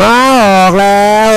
มาออกแล้ว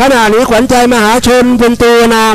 ขณะนี้ขวัญใจมหาชนเป็นตัวนำ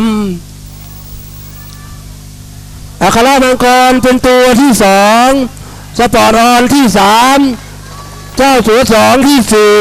อัครามังกรเป็นตัวที่สองสปอร์ตออนที่สามเจ้าสัวสองที่สี่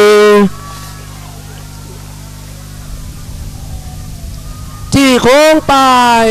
ที่โค้งปลาย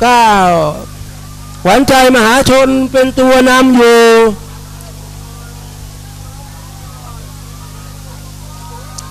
เก้าขวัญใจมหาชนเป็นตัวนำอยู่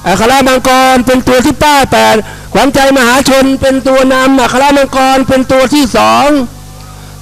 อัครามังกรเป็นตัวที่ป้าแปดขวัญใจมหาชนเป็นตัวนำอัครามังกรเป็นตัวที่สอง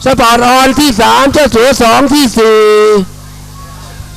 สปอร์ตออนที่สามเจ้าสัวสองที่สี่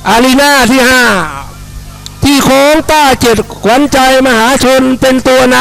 อารีนาที่ห้าที่โค้งป้าเจ็ดขวัญใจมหาชนเป็นตัวน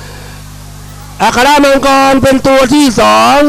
ำอัครามังกรเป็นตัวที่สอง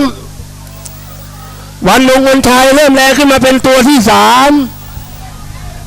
วันลงวันชัยเริ่มแรงขึ้นมาเป็นตัวที่สาม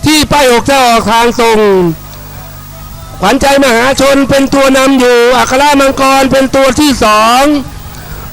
ที่ป้ายหกเจ้าออกทางตรง ขวัญใจมหาชนเป็นตัวนำอยู่ อัครามังกรเป็นตัวที่สอง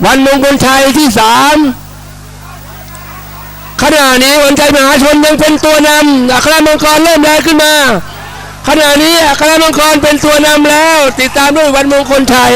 วันมงคลชัยที่สามขณะนี้วันใจมหาชนยังเป็นตัวนำอัครามังกรเริ่มแรงขึ้นมา ขณะนี้อัครามังกรเป็นตัวนำแล้ว ติดตามด้วยวันมงคลชัย